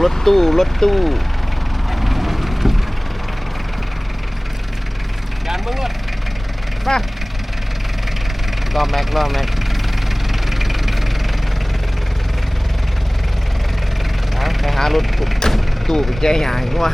รถตู้ รถตู้ยานเบิ่งรถมารอแม็กรอแม็กเอาไปหารถตู้ไปแก้ยางว่า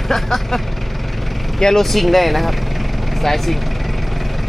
แก้รถซิ่งได้นะครับ สายซิ่ง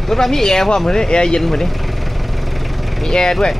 รถมามีแอร์พร้อมเหมือนนี้แอร์เย็นเหมือนนี้มีแอร์ด้วย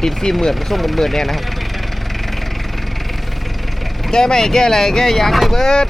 ติดฟิล์มเหมือนส่งเหมือนเหมือนเนี่ยนะครับ แก้ไม่แก้อะไรแก้ยางไม่เบิด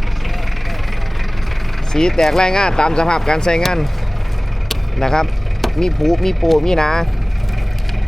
สีแตกรายงาตามสภาพการใช้งานนะครับ มีผูมีโปมีนา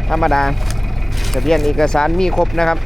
ธรรมดาทะเบียนเอกสารมีครบนะครับ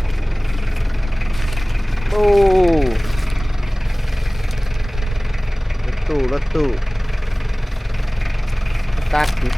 โอ้รถตู้รถตู้ตาร์ทติด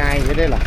ง่ายไม่ได้หรอ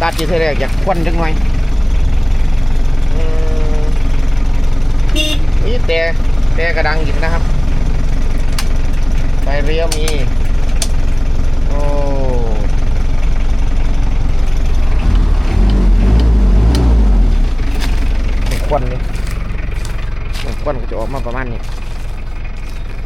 ตาร์ทจีเท่าไรอยากควันจังหน่อยอืม นี่แต่แต่กระดังอีกนะครับไฟเลี้ยวมี โอ้ควันนี่เลยควันก็จะออกมาประมาณนี้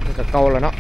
นี่ก็เกาแล้วเนาะ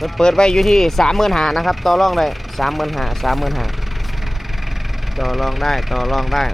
มันเปิดไว้อยู่ที่สามหมื่นหานะครับต่อรองได้สามหมื่นหาสามหมื่นหาต่อรองได้ต่อรองได้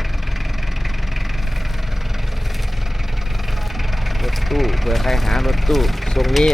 รถตู้เผื่อใครหารถตู้ตรงนี้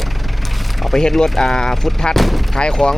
เอาไปเฮ็ดรถอ่าฟุตทัชขายของ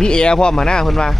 มีแอร์พร้อมมาหน้าเพิ่นว่า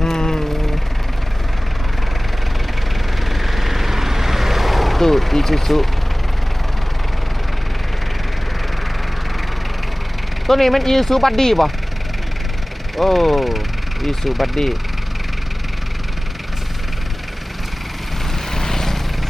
อืมตู้อีซูซุ ตัวนี้มันอีซูบัดดี้ป่ะโอ้อีซูบัดดี้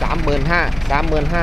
สามหมื่นห้าสามหมื่นห้า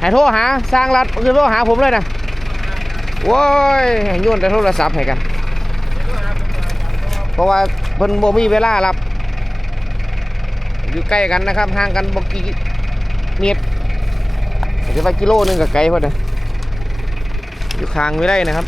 ให้โทรหาสร้างรัฐคือโทรหาผมเลยนะโว้ยให้โยนแต่โทรศัพท์ให้กัน เพราะว่าเพิ่นบ่มีเวลารับ อยู่ใกล้กันนะครับห่างกันบ่กี่เมตรอาจจะไปกิโลนึงกับไกลพอนะ อยู่คางไม่ได้นะครับ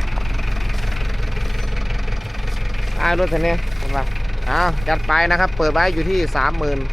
อารถคันนี้คุณว่าอ้าวจัดไปนะครับ เปิดไว้อยู่ที่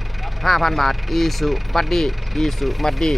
35,000 บาท อีสุบัดดี้อีสุบัดดี้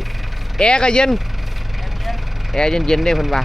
แอร์ก็เย็น แอร์เย็นๆได้เพิ่นว่า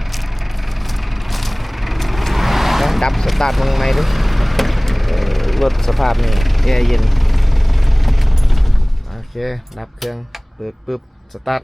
ดับสตาร์ทข้างในดูรถสภาพนี่แอร์เย็น โอเค ดับเครื่อง เปิดปุ๊บ สตาร์ท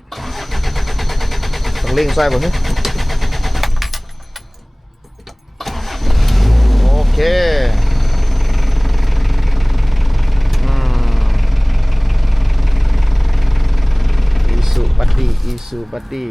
ต้องเร่งซอยบ่ฮึโอ เคอืมอีสุบัดดี้อีสุบัดดี้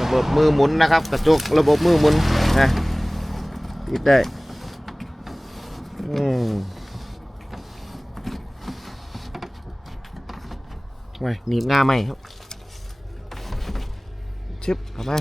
ระบบมือหมุนนะครับ กระจกระบบมือหมุนนะปิดได้อืมไว้หนีบงาไหมครับชึบเข้ามา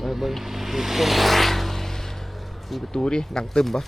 มาเบิ้งดูต้น ดูประตูดิ ดังตึมปะ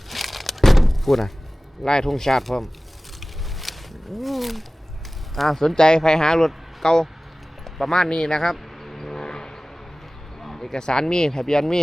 พูดอะไล่ธงชาติพร้อมอ่าสนใจใครหารถเก่าประมาณนี้นะครับ เอกสารมีทะเบียนมี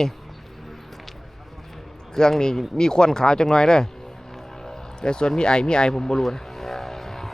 เครื่องนี่มีควนขาวจังหน่อยเด้อแต่ส่วนมีไอมีไอผมบรูนะ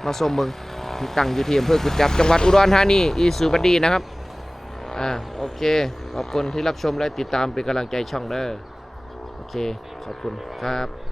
มาส้มมึงที่ตั้งอยู่ที่อำเภอกุดจับจังหวัดอุดรธานีอีสุบดีนะครับ อ่า โอเค ขอบคุณที่รับชมและติดตามเป็นกำลังใจช่องเด้อ เค ขอบคุณครับ